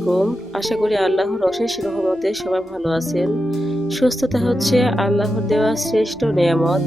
আলাইকুম। আশা করি আল্লাহর অশেষ রহমতে সবাই ভালো আছেন। সুস্থতা হচ্ছে আল্লাহর দেওয়া শ্রেষ্ঠ নিয়ামত।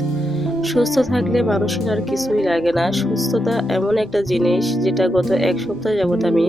সুস্থ থাকলে মানুষের আর কিছুই লাগে না। সুস্থতা এমন একটা জিনিস যেটা গত এক সপ্তাহ যাবত আমি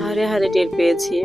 হারে হারে টের পেয়েছি।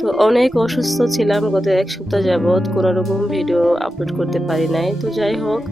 তো অনেক অসুস্থ ছিলাম গত এক সপ্তাহ যাবৎ। কোনো রকম ভিডিও আপলোড করতে পারি নাই। তো যাই হোক,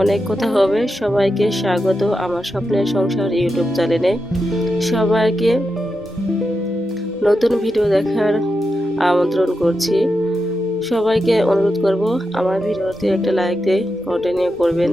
অনেক কথা হবে। সবাইকে স্বাগত আমার স্বপ্নের সংসার ইউটিউব চ্যানেলে। সবাইকে নতুন ভিডিও দেখার আমন্ত্রণ করছি। সবাইকে অনুরোধ করব, আমার ভিডিওতে একটা লাইক দিয়ে কন্টিনিউ করবেন।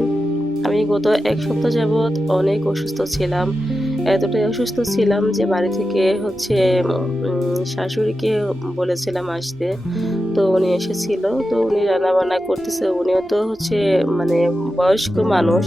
আমি গত এক সপ্তাহ যাবৎ অনেক অসুস্থ ছিলাম। এতটাই অসুস্থ ছিলাম যে বাড়ি থেকে হচ্ছে শাশুড়িকে বলেছিলাম আসতে। তো উনি এসেছিল, তো উনি রান্নাবান্না করতেছে। উনিও তো হচ্ছে মানে বয়স্ক মানুষ।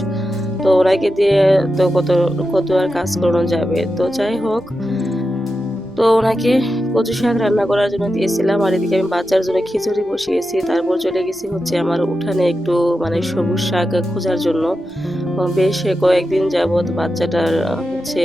তো ওনাকে দিয়ে তো কত কত আর কাজ করানো যাবে। তো যাই হোক তো ওনাকে কচু শাক রান্না করার জন্য দিয়েছিলাম, আর এদিকে আমি বাচ্চার জন্য খিচুড়ি বসিয়েছি। তারপর চলে গেছি হচ্ছে আমার উঠানে একটু মানে সবুজ শাক খোঁজার জন্য। বেশ কয়েকদিন যাবৎ বাচ্চাটার হচ্ছে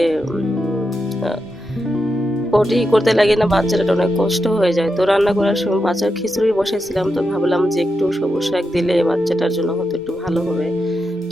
পটি করতে লাগে না বাচ্চাটা অনেক কষ্ট হয়ে যায়। তো রান্না করার সময় বাচ্চার খিচুড়ি বসাইছিলাম তো ভাবলাম যে একটু সবুজ শাক দিলে বাচ্চাটার জন্য হয়তো একটু ভালো হবে।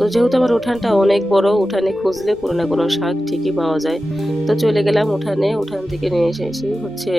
তো যেহেতু আমার উঠানটা অনেক বড়, উঠানে খুঁজলে কোনো না কোনো শাক ঠিকই পাওয়া যায়। তো চলে গেলাম উঠানে, উঠান থেকে নিয়ে এসে এসে হচ্ছে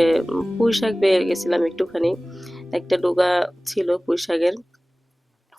পুঁই শাক বেয়ে গেছিলাম একটুখানি। একটা ডোগা ছিল পুঁই শাকের।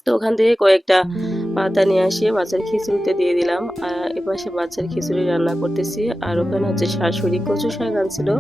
তো ওখান থেকে কয়েকটা পাতা নিয়ে আসিয়ে বাচ্চার খিচুড়িতে দিয়ে দিলাম। আর এপাশে বাচ্চার খিচুড়ি রান্না করতেছি আর ওখানে হচ্ছে শাশুড়ি কচু শাক আনছিল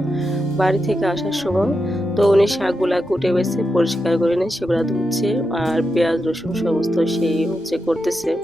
বাড়ি থেকে আসার সময়। তো উনি শাকগুলা কুটে বেছে পরিষ্কার করে নিয়ে সেগুলা ধুচ্ছে আর পেঁয়াজ, রসুন সমস্ত সেই হচ্ছে করতেছে।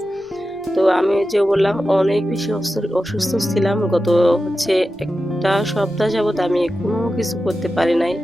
তো আমি যে বললাম, অনেক বেশি অসুস্থ- ছিলাম। গত হচ্ছে একটা সপ্তাহ যাবত আমি কোনো কিছু করতে পারি নাই।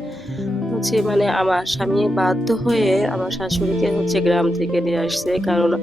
হচ্ছে মানে আমার স্বামী বাধ্য হয়ে আমার শাশুড়িকে হচ্ছে গ্রাম থেকে নিয়ে আসছে। কারণ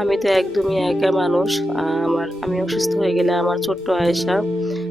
আমি তো একদমই একা মানুষ, আমার, আমি অসুস্থ হয়ে গেলে আমার ছোট্ট আয়েশা।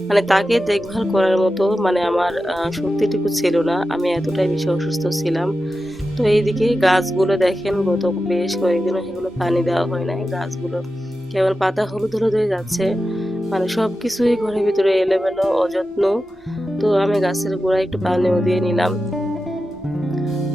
মানে তাকে দেখভাল করার মতো মানে আমার শক্তিটুকু ছিল না, আমি এতটাই বেশি অসুস্থ ছিলাম। তো এইদিকে গাছগুলো দেখেন, গত বেশ কয়েকদিন সেগুলো পানি দেওয়া হয় নাই। গাছগুলো কেবল পাতা হলুদ হলুদ হয়ে যাচ্ছে। মানে সব কিছুই ঘরের ভিতরে এলোমেলো, অযত্ন। তো আমি গাছের গোড়ায় একটু পানিও দিয়ে নিলাম।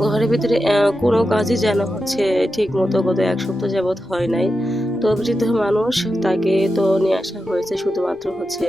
ঘরের ভিতরে কোনো কাজই যেন হচ্ছে ঠিক মতো গত এক সপ্তাহ যাবৎ হয় নাই। তো বৃদ্ধ মানুষ তাকে তো নিয়ে আসা হয়েছে শুধুমাত্র হচ্ছে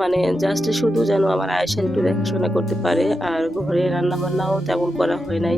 মানে জাস্ট শুধু যেন আমার আয়েশার একটু দেখাশোনা করতে পারে আর ঘরে রান্নাবান্নাও তেমন করা হয় নাই।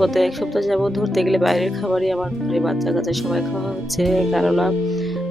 গত এক সপ্তাহ যাবৎ ধরতে গেলে বাইরের খাবারই আমার ঘরে বাচ্চা কাচ্চা সবাই খাওয়া হচ্ছে। কেননা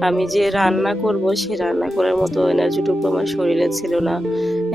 আমি যে রান্না করব, সে রান্না করার মতো এনার্জিটুকু আমার শরীরে ছিল না।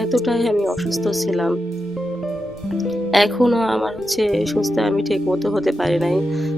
এতটাই আমি অসুস্থ ছিলাম। এখনও আমার হচ্ছে সুস্থ, আমি ঠিক মতো হতে পারি নাই।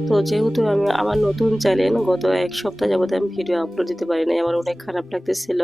তো যেহেতু আমি আমার নতুন চ্যানেল গত এক সপ্তাহ যাবত আমি ভিডিও আপলোড দিতে পারি নাই, আমার অনেক খারাপ লাগতেছিল।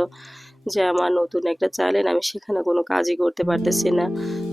যে আমার নতুন একটা চ্যানেল, আমি সেখানে কোনো কাজই করতে পারতেছি না।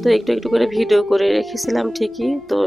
তো একটু একটু করে ভিডিও করে রেখেছিলাম ঠিকই। তো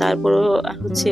তারপরও হচ্ছে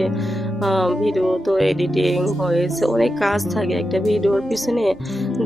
ভিডিও তো এডিটিং ভয়েস অনেক কাজ থাকে একটা ভিডিওর পিছনে।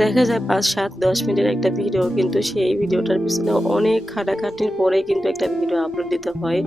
দেখা যায় পাঁচ সাত দশ মিনিটের একটা ভিডিও, কিন্তু সেই ভিডিওটার পিছনে অনেক খাটাখাটির পরে কিন্তু একটা ভিডিও আপলোড দিতে হয়।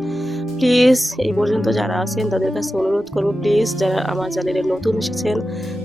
প্লিজ, এই পর্যন্ত যারা আছেন তাদের কাছে অনুরোধ করব, প্লিজ যারা আমার চ্যানেলে নতুন এসেছেন,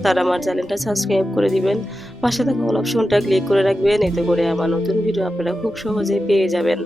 তারা আমার চ্যানেলটা সাবস্ক্রাইব করে দিবেন। পাশে থাকা অল অপশনটা ক্লিক করে রাখবেন, এতে করে আমার নতুন ভিডিও আপনারা খুব সহজেই পেয়ে যাবেন।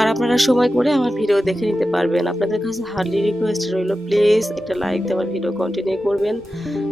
আর আপনারা সময় করে আমার ভিডিও দেখে নিতে পারবেন। আপনাদের কাছে হার্ডলি রিকোয়েস্ট রইল, প্লিজ একটা লাইক দিয়ে আমার ভিডিও কন্টিনিউ করবেন।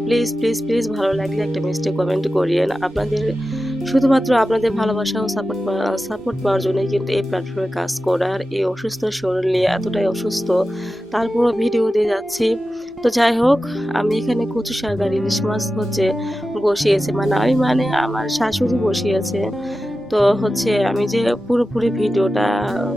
প্লিজ প্লিজ প্লিজ ভালো লাগলে একটা মিস্টেক কমেন্ট করিয়েন। আপনাদের শুধুমাত্র আপনাদের ভালোবাসা ও সাপোর্ট সাপোর্ট পাওয়ার জন্যই কিন্তু এই প্ল্যাটফর্মে কাজ করার এই অসুস্থ শরীর নিয়ে এতটাই অসুস্থ তারপরও ভিডিও দিয়ে যাচ্ছি। তো যাই হোক, আমি এখানে কচু শাক ইলিশ মাছ হচ্ছে বসিয়েছে। মানে আমি মানে আমার শাশুড়ি বসিয়েছে। তো হচ্ছে আমি যে পুরোপুরি ভিডিওটা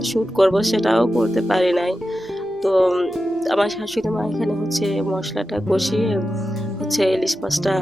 শ্যুট করব সেটাও করতে পারি নাই। তো আমার শাশুড়ি মা এখানে হচ্ছে মশলাটা কষিয়ে হচ্ছে ইলিশ মাছটা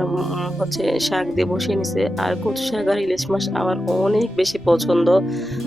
হচ্ছে শাক দিয়ে বসিয়ে নিছে। আর কচু শাক আর ইলিশ মাছ আমার অনেক বেশি পছন্দ।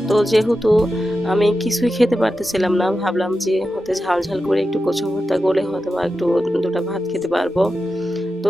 তো যেহেতু আমি কিছুই খেতে পারতেছিলাম না, ভাবলাম যে হতে ঝাল ঝাল করে একটু কচু ভর্তা করলে হয়তো বা একটু দুটো ভাত খেতে পারব। তো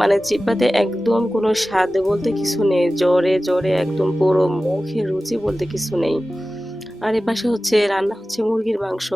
মানে জিব্বাতে একদম কোনো স্বাদ বলতে কিছু নেই, জ্বরে জ্বরে একদম পুরো মুখে রুচি বলতে কিছু নেই। আর এ পাশে হচ্ছে রান্না হচ্ছে মুরগির মাংস।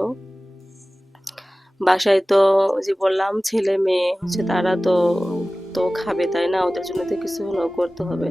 বাসায় তো যে বললাম ছেলে মেয়ে, হচ্ছে তারা তো তো খাবে, তাই না? ওদের জন্য তো কিছু হলেও করতে হবে।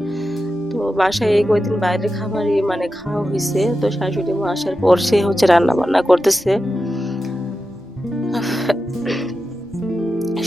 তো বাসায় এই কয়েকদিন বাইরের খাবারই মানে খাওয়া হয়েছে তো শাশুড়ি মা আসার পর সে হচ্ছে রান্না বান্না করতেছে।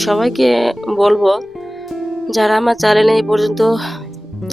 সবাইকে বলব, যারা আমার চ্যানেলে এই পর্যন্ত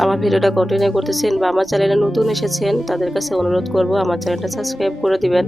আমার ভিডিওটা কন্টিনিউ করতেছেন বা আমার চ্যানেলে নতুন এসেছেন, তাদের কাছে অনুরোধ করব, আমার চ্যানেলটা সাবস্ক্রাইব করে দিবেন।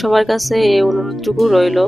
সবার কাছে এই অনুরোধটুকু রইল।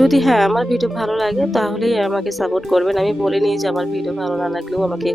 যদি হ্যাঁ আমার ভিডিও ভালো লাগে, তাহলেই আমাকে সাপোর্ট করবেন। আমি বলে নিই যে, আমার ভিডিও ভালো না লাগলেও আমাকে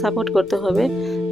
সাপোর্ট করতে হবে।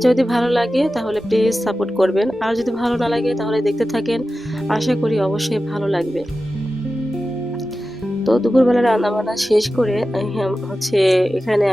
যদি ভালো লাগে, তাহলে প্লিজ সাপোর্ট করবেন। আর যদি ভালো না লাগে, তাহলে দেখতে থাকেন। আশা করি অবশ্যই ভালো লাগবে। তো দুপুরবেলা রান্নাবান্না শেষ করে হচ্ছে এখানে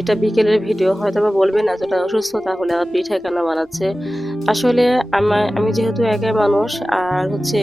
এটা বিকেলের ভিডিও। হয়তো বা বলবেন এতটা অসুস্থ, তাহলে পিঠা কেন বানাচ্ছে? আসলে আমার আমি যেহেতু একাই মানুষ, আর হচ্ছে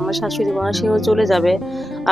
আমার শাশুড়ি মা, সেও চলে যাবে।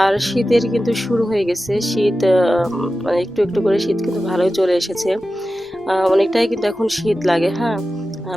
আর শীতের কিন্তু শুরু হয়ে গেছে। শীত মানে একটু একটু করে শীত কিন্তু ভালোই চলে এসেছে। অনেকটাই কিন্তু এখন শীত লাগে হ্যাঁ?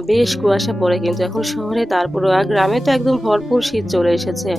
বেশ কুয়াশা পড়ে কিন্তু এখন শহরে তারপরে আর গ্রামে তো একদম ভরপুর শীত চলে এসেছে।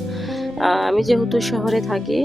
আমি যেহেতু শহরে থাকি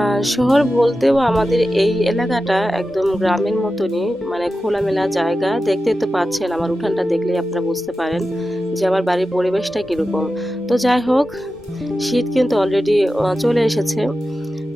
আর শহর বলতেও আমাদের এই এলাকাটা একদম গ্রামের মতনই মানে খোলামেলা জায়গা। দেখতে তো পাচ্ছেন, আমার উঠানটা দেখলেই আপনারা বুঝতে পারেন যে আমার বাড়ির পরিবেশটা কীরকম। তো যাই হোক, শীত কিন্তু অলরেডি চলে এসেছে।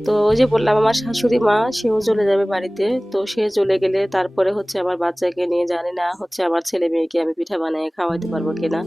তো ওই যে বললাম, আমার শাশুড়ি মা, সেও চলে যাবে বাড়িতে। তো সে চলে গেলে তারপরে হচ্ছে আমার বাচ্চাকে নিয়ে জানি না, হচ্ছে আমার ছেলে মেয়েকে আমি পিঠা বানিয়ে খাওয়াইতে পারব কিনা।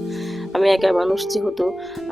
আমি একা মানুষ যেহেতু,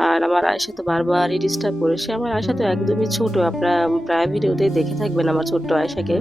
আর আমার আয়সা তো বারবারই ডিস্টার্ব করে। সে আমার আয়সা তো একদমই ছোট, আপনারা প্রায় ভিডিওতেই দেখে থাকবেন আমার ছোট্ট আয়সাকে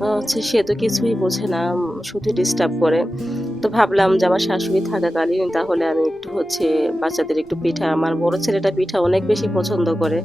হচ্ছে সে তো কিছুই বোঝে না শুধু ডিস্টার্ব করে। তো ভাবলাম যে আমার শাশুড়ি থাকাকালীন তাহলে আমি একটু হচ্ছে বাচ্চাদের একটু পিঠা, আমার বড় ছেলেটা পিঠা অনেক বেশি পছন্দ করে।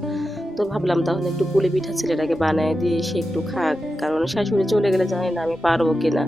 তো ভাবলাম তাহলে একটু পুলি পিঠা ছেলেটাকে বানায় দিয়ে সে একটু খাক, কারণ শাশুড়ি চলে গেলে জানি না আমি পারব কিনা।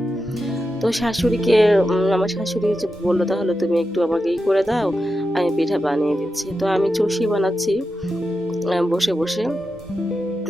তো শাশুড়িকে আমার শাশুড়ি যে বলল, তাহলে তুমি একটু আমাকে ই করে দাও, আমি পিঠা বানিয়ে দিচ্ছি। তো আমি চষি বানাচ্ছি বসে বসে।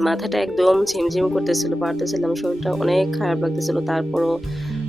মাথাটা একদম ঝিমঝিম করতেছিল, পারতেছিলাম, শরীরটা অনেক খারাপ লাগতেছিল, তারপরও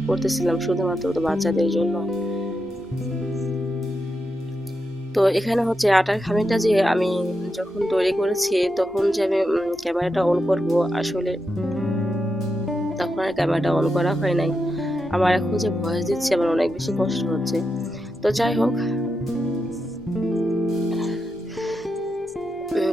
করতেছিলাম শুধুমাত্র তো বাচ্চাদের জন্য। তো এখানে হচ্ছে আটার খামিটা যে আমি যখন তৈরি করেছি, তখন যে আমি ক্যামেরাটা অন করব, আসলে তখন আর ক্যামেরাটা অন করা হয় নাই। আমার এখন যে ভয়েস দিচ্ছে আমার অনেক বেশি কষ্ট হচ্ছে। তো যাই হোক।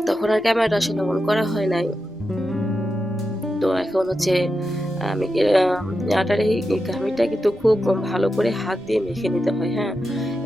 তখন আর ক্যামেরাটা আসলে অন করা হয় নাই। তো এখন হচ্ছে, আমি আটার এই ঘামিটা কিন্তু খুব ভালো করে হাত দিয়ে মেখে নিতে হয় হ্যাঁ?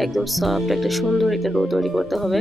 একদম সফট একটা সুন্দর একটা ডো তৈরি করতে হবে।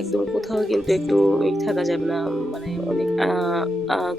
একদম কোথাও কিন্তু একটু থাকা যাবে না মানে অনেক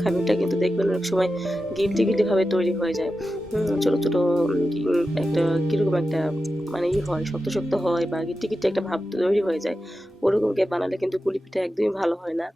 খামিরটা কিন্তু দেখবেন অনেক সময় গিলটি ভাবে তৈরি হয়ে যায়। ছোট ছোট একটা কীরকম একটা মানে ই হয় শক্ত শক্ত হয় বা গিট্টি গিট্টি একটা ভাব তৈরি হয়ে যায় ওরকমকে বানালে কিন্তু কুলি পিঠা একদমই ভালো হয় না।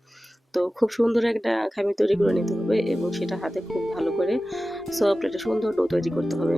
তো খুব সুন্দর একটা খামি তৈরি করে নিতে হবে এবং সেটা হাতে খুব ভালো করে সফট একটা সুন্দর ডো তৈরি করতে হবে।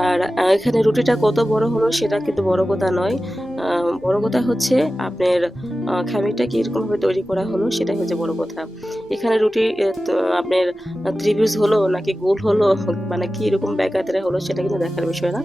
আর এখানে রুটিটা কত বড় হলো সেটা কিন্তু বড় কথা নয়। বড় কথা হচ্ছে আপনার খামিরটা কীরকম ভাবে তৈরি করা হলো সেটাই হচ্ছে বড় কথা। এখানে রুটি আপনার, ত্রিভুজ হলো নাকি গোল হলো মানে কি রকম ব্যাকাতরে হলো সেটা কিন্তু দেখার বিষয় না।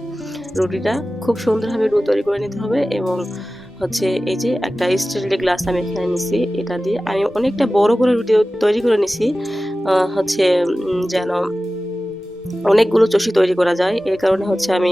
রুটিটা খুব সুন্দরভাবে ডো তৈরি করে নিতে হবে এবং হচ্ছে এই যে একটা স্টিলের গ্লাস আমি এখানে নিছি, এটা দিয়ে আমি অনেকটা বড় করে রুটি তৈরি করে নিছি হচ্ছে যেন অনেকগুলো চষি তৈরি করা যায়। এই কারণে হচ্ছে আমি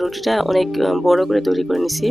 রুটিটা অনেক বড় করে তৈরি করে নিছি।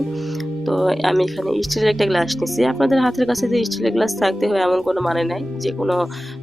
তো আমি এখানে স্টিলের একটা গ্লাস নিছি। আপনাদের হাতের কাছে যে স্টিলের গ্লাস থাকতে হয় এমন কোনো মানে নাই। যে কোনো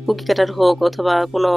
কুকি কাটার হোক অথবা কোনো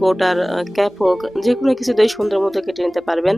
কোটার ক্যাপ হোক, যে কোনো কিছু দিয়ে সুন্দর মতো কেটে নিতে পারবেন।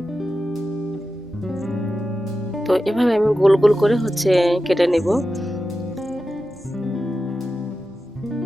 তো এভাবে আমি গোল গোল করে হচ্ছে কেটে নেব।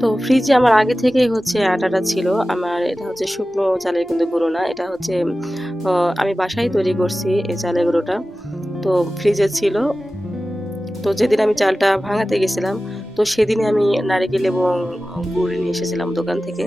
তো ফ্রিজে আমার আগে থেকেই হচ্ছে আটাটা ছিল। আমার এটা হচ্ছে শুকনো চালের কিন্তু গুঁড়ো না, এটা হচ্ছে আমি বাসায় তৈরি করছি এই চালের গুঁড়োটা। তো ফ্রিজে ছিল। তো যেদিন আমি চালটা ভাঙাতে গেছিলাম, তো সেদিনে আমি নারিকেল এবং গুড় নিয়ে এসেছিলাম দোকান থেকে।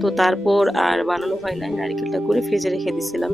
তো তারপর আর বানানো হয় নাই, নারিকেলটা করে ফ্রিজে রেখে দিয়েছিলাম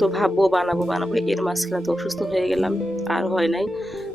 তো ভাববো বানাবো বানাবো, এর মাঝখানে তো অসুস্থ হয়ে গেলাম, আর হয় নাই।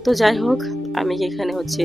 তো যাই হোক, আমি এখানে হচ্ছে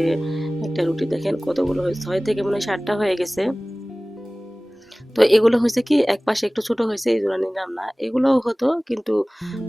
একটা রুটি দেখেন কতগুলো হয়েছে। ছয় থেকে মনে হয় ষাটটা হয়ে গেছে। তো এগুলো হয়েছে কি, এক পাশে একটু ছোট হয়েছে, এই জন্য নিলাম না। এগুলোও হতো, কিন্তু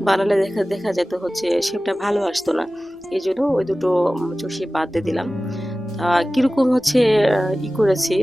বানালে দেখা দেখা যেত হচ্ছে শেপটা ভালো আসতো না। এই জন্য ওই দুটো চষি বাদ দিয়ে দিলাম। কীরকম হচ্ছে ই করেছি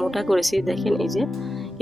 মোটা করেছি, দেখেন এই যে।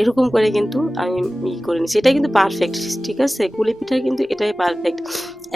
এরকম করে কিন্তু আমি ই করে নিচ্ছি এটাই কিন্তু পারফেক্ট ঠিক আছে? কুলি পিঠা কিন্তু এটাই পারফেক্ট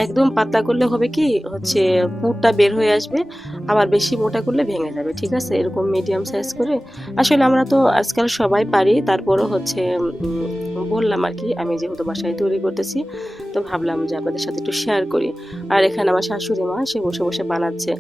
একদম পাতলা করলে হবে কি, হচ্ছে পুরটা বের হয়ে আসবে, আবার বেশি মোটা করলে ভেঙে যাবে, ঠিক আছে? এরকম মিডিয়াম সাইজ করে। আসলে আমরা তো আজকাল সবাই পারি, তারপরও হচ্ছে বললাম আর কি, আমি যেহেতু বাসায় তৈরি করতেছি, তো ভাবলাম যে আপনাদের সাথে একটু শেয়ার করি। আর এখানে আমার শাশুড়ি মা, সে বসে বসে বানাচ্ছে।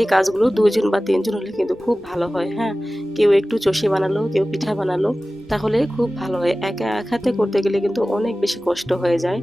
এই কাজগুলো দুজন বা তিনজন হলে কিন্তু খুব ভালো হয় হ্যাঁ? কেউ একটু চষে বানালো, কেউ পিঠা বানালো, তাহলে খুব ভালো হয়। একা একাতে করতে গেলে কিন্তু অনেক বেশি কষ্ট হয়ে যায়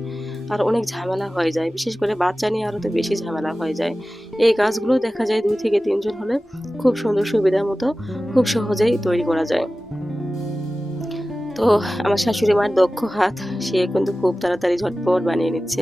আর অনেক ঝামেলা হয়ে যায়। বিশেষ করে বাচ্চা নিয়ে আরও তো বেশি ঝামেলা হয়ে যায়। এই গাছগুলো দেখা যায় দুই থেকে তিনজন হলে খুব সুন্দর সুবিধা মতো খুব সহজেই তৈরি করা যায়। তো আমার শাশুড়ি মার দক্ষ হাত, সে কিন্তু খুব তাড়াতাড়ি ঝটপট বানিয়ে নিচ্ছে।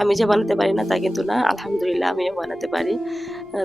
আমি যে বানাতে পারি না তা কিন্তু না, আলহামদুলিল্লাহ আমিও বানাতে পারি।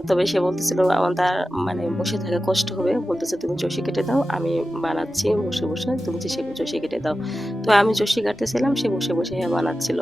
তবে সে বলতেছিল, আমার তার মানে বসে থাকা কষ্ট হবে। বলতেছে, তুমি চষি কেটে দাও, আমি বানাচ্ছি বসে বসে, তুমি সে চষি কেটে দাও। তো আমি চষি কাটতেছিলাম, সে বসে বসে হ্যাঁ বানাচ্ছিল।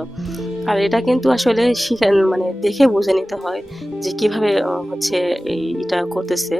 আর এটা কিন্তু আসলে মানে দেখে বুঝে নিতে হয় যে কীভাবে হচ্ছে এটা করতেছে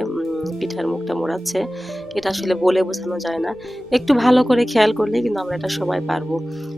পিঠার মুখটা মোড়াচ্ছে। এটা আসলে বলে বোঝানো যায় না। একটু ভালো করে খেয়াল করলে কিন্তু আমরা এটা সবাই পারব।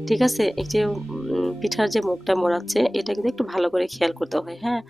ঠিক আছে? এই যে পিঠার যে মুখটা মোড়াচ্ছে, এটা কিন্তু একটু ভালো করে খেয়াল করতে হয় হ্যাঁ?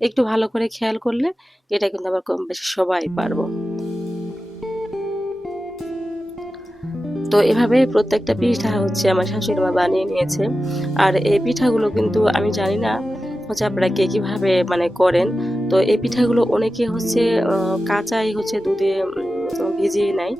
একটু ভালো করে খেয়াল করলে এটা কিন্তু আবার কম বেশি সবাই পারব। তো এভাবে প্রত্যেকটা পিঠা হচ্ছে আমার শাশুড়ি মা বানিয়ে নিয়েছে। আর এই পিঠাগুলো কিন্তু আমি জানি না হচ্ছে আপনারা কে কীভাবে মানে করেন। তো এই পিঠাগুলো অনেকে হচ্ছে কাঁচাই হচ্ছে দুধে ভিজিয়ে নেয়।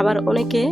আবার অনেকে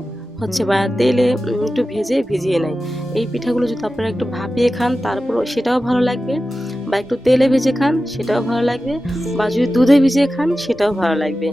হচ্ছে বা তেলে একটু ভেজে ভিজিয়ে নেয়। এই পিঠাগুলো যদি আপনারা একটু ভাপিয়ে খান, তারপরও সেটাও ভালো লাগবে। বা একটু তেলে ভেজে খান, সেটাও ভালো লাগবে। বা যদি দুধে ভিজিয়ে খান, সেটাও ভালো লাগবে।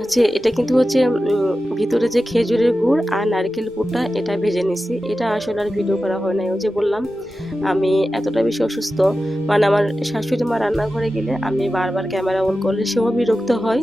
হচ্ছে, এটা কিন্তু হচ্ছে ভিতরে যে খেজুরের গুড় আর নারকেল পুরটা, এটা ভেজে নিছি। এটা আসলে আর ভিডিও করা হয় নাই। ওই যে বললাম, আমি এতটা বেশি অসুস্থ মানে আমার শাশুড়ি মা রান্নাঘরে গেলে আমি বারবার ক্যামেরা অন করলে সেও বিরক্ত হয়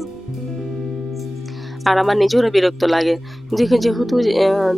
আর আমার নিজেরও বিরক্ত লাগে। যেহেতু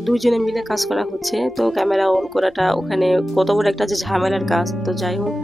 দুজনে মিলে কাজ করা হচ্ছে, তো ক্যামেরা অন করাটা ওখানে কত বড় একটা যে ঝামেলার কাজ। তো যাই হোক,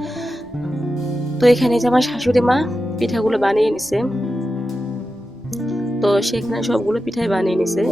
তো এখানে যে আমার শাশুড়ি মা পিঠাগুলো বানিয়ে নিছে তো সেখানে সবগুলো পিঠাই বানিয়ে নিছে।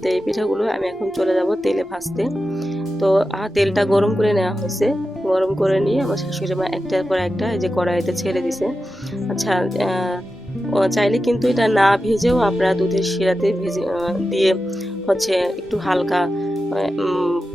তো এই পিঠাগুলো আমি এখন চলে যাব তেলে ভাজতে। তো তেলটা গরম করে নেওয়া হয়েছে। গরম করে নিয়ে আমার শাশুড়ি মা একটার পর একটা এই যে কড়াইতে ছেড়ে দিছে। আচ্ছা চাইলে কিন্তু এটা না ভেজেও আপনারা দুধের শিরাতে ভেজে দিয়ে হচ্ছে একটু হালকা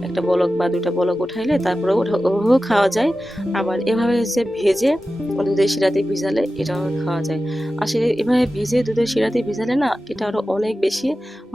একটা বলক বা দুইটা বলক উঠাইলে তারপরে ওভাবেও খাওয়া যায়। আবার এভাবে হচ্ছে ভেজে দুধের শিরাতে ভিজালে এটাও খাওয়া যায়। আসলে এভাবে ভেজে দুধের শিরাতে ভিজালে না এটা আরও অনেক বেশি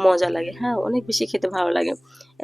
মজা লাগে। হ্যাঁ অনেক বেশি খেতে ভালো লাগে।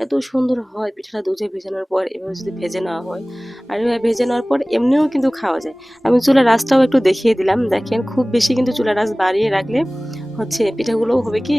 এত সুন্দর হয় পিঠাটা দুধে ভেজানোর পর এভাবে যদি ভেজে নেওয়া হয়। আর এভাবে ভেজে নেওয়ার পর এমনিও কিন্তু খাওয়া যায়। আমি চুলার রাসটাও একটু দেখিয়ে দিলাম। দেখেন খুব বেশি কিন্তু চুলার রাস বাড়িয়ে রাখলে হচ্ছে পিঠাগুলোও হবে কি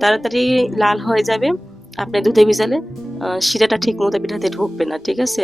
তাড়াতাড়ি লাল হয়ে যাবে। আপনি দুধে ভিজালে শিরাটা ঠিক মতো পিঠাতে ঢুকবে না, ঠিক আছে?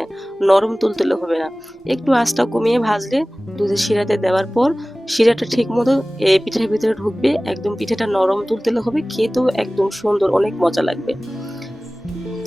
নরম তুলতুলে হবে না। একটু আঁচটা কমিয়ে ভাজলে দুধে শিরাতে দেওয়ার পর শিরাটা ঠিক মতো এই পিঠার ভিতরে ঢুকবে, একদম পিঠাটা নরম তুলতুলে হবে, খেতেও একদম সুন্দর, অনেক মজা লাগবে।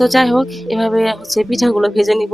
তো যাই হোক, এভাবে হচ্ছে পিঠাগুলো ভেজে নিব।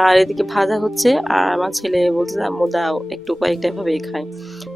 আর এদিকে ভাজা হচ্ছে, আর আমার ছেলে বলছে আম্মু, দাও, একটু কয়েকটা এভাবেই খায়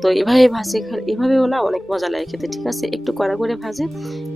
তো এভাবে ভাজে এভাবেও না অনেক মজা লাগে খেতে, ঠিক আছে? একটু কড়া করে ভাজে,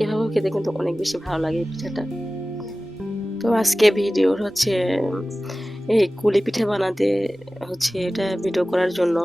এভাবেও খেতে কিন্তু অনেক বেশি ভালো লাগে এই পিঠাটা। তো আজকে ভিডিওর হচ্ছে, এই কুলি পিঠা বানাতে হচ্ছে এটা ভিডিও করার জন্য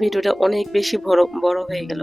ভিডিওটা অনেক বেশি বড় বড় হয়ে গেল।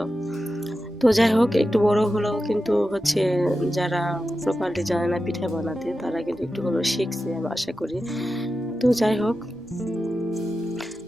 তো যাই হোক, একটু বড় হলেও কিন্তু হচ্ছে যারা প্রপারলি জানে না পিঠা বানাতে, তারা কিন্তু একটু হলেও শিখছে আমি আশা করি। তো যাই হোক,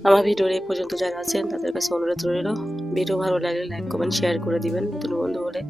আমার ভিডিওর এই পর্যন্ত যারা আছেন, তাদের কাছে অনুরোধ রইল ভিডিও ভালো লাগলে লাইক কমেন্ট শেয়ার করে দিবেন, নতুন বন্ধু হলে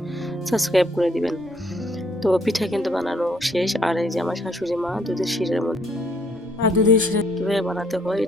সাবস্ক্রাইব করে দিবেন। তো পিঠা কিন্তু বানানো শেষ, আর এই যে আমার শাশুড়ি মা দুধের শিরের মধ্যে আর দুধের শিরা কীভাবে বানাতে হয়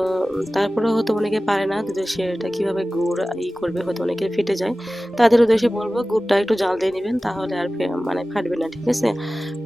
তো তারপরে হয়তো অনেকে পারে না দুধের শিরাটা কীভাবে গুড় ই করবে হয়তো অনেকে ফেটে যায়। তাদের উদ্দেশ্যে বলব গুড়টা একটু জাল দিয়ে নেবেন তাহলে আর মানে ফাটবে না ঠিক আছে?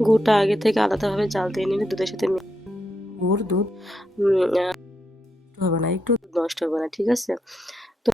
গুড়টা আগে থেকে আলাদাভাবে জাল দিয়ে নিলে দুধের সাথে গুড় দুধ? হবে না একটু দুধ নষ্ট হবে না ঠিক আছে? তো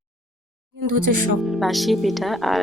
কিন্তু হচ্ছে সব বাসি পিঠা আর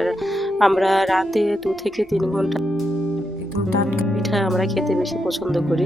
আমরা রাতে দু থেকে তিন ঘণ্টা একদম টাটকা পিঠা আমরা খেতে বেশি পছন্দ করি।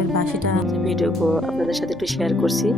এর বাসিটা ভিডিও আপনাদের সাথে একটু শেয়ার করছি।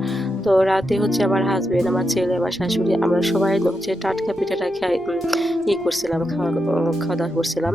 তো রাতে হচ্ছে আমার হাজবেন্ড আমার ছেলে, আমার শাশুড়ি, আমরা সবাই হচ্ছে টাটকা পিঠাটা খাই ই করছিলাম, খাওয়া খাওয়া দাওয়া করছিলাম।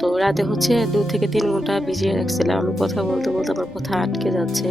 তো রাতে হচ্ছে দু থেকে তিন ঘণ্টা ভিজিয়ে রাখছিলাম। আমি কথা বলতে বলতে আমার কথা আটকে যাচ্ছে।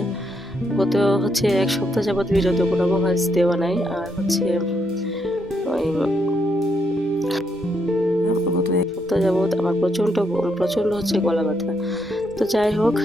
গত হচ্ছে এক সপ্তাহ যাবৎ ভিডিওতে কোনো ভয়েস দেওয়া নাই। আর হচ্ছে ওই সপ্তাহ যাবৎ আমার প্রচণ্ড প্রচণ্ড হচ্ছে গলা ব্যথা। তো যাই হোক,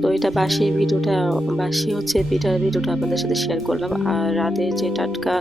তো এটা বাসি ভিডিওটা, বাসি হচ্ছে পিঠার ভিডিওটা আপনাদের সাথে শেয়ার করলাম। আর রাতে যে টাটকা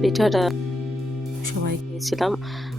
পিঠাটা সবাই খেয়েছিলাম,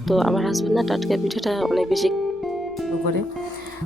তো আমার হাজব্যান্ড না টাটকা পিঠাটা অনেক বেশি করে।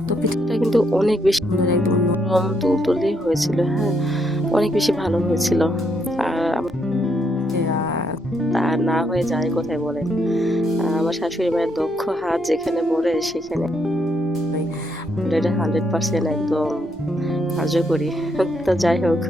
তো পিঠাটা কিন্তু অনেক বেশি, একদম নরম, তুলতুলি হয়েছিল হ্যাঁ অনেক বেশি ভালো হয়েছিল। তা না হয়ে যায় কোথায় বলেন আমার শাশুড়ি মায়ের দক্ষ হাত যেখানে পড়ে সেখানে। হান্ড্রেড হান্ড্রেড পার্সেন্ট একদম কার্যকরী। তো যাই হোক,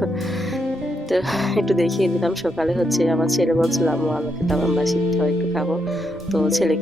তো একটু দেখিয়ে দিলাম, সকালে হচ্ছে আমার ছেলে বলছিল, আম্মু, আমাকে তামাম বাসি পিঠা একটু খাব। তো ছেলে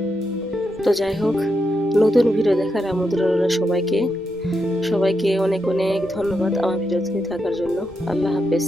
তো যাই হোক, নতুন ভিডিও দেখার আমন্ত্রণ সবাইকে। সবাইকে অনেক অনেক ধন্যবাদ আমার ভিডিওতে থাকার জন্য। আল্লাহ হাফেজ।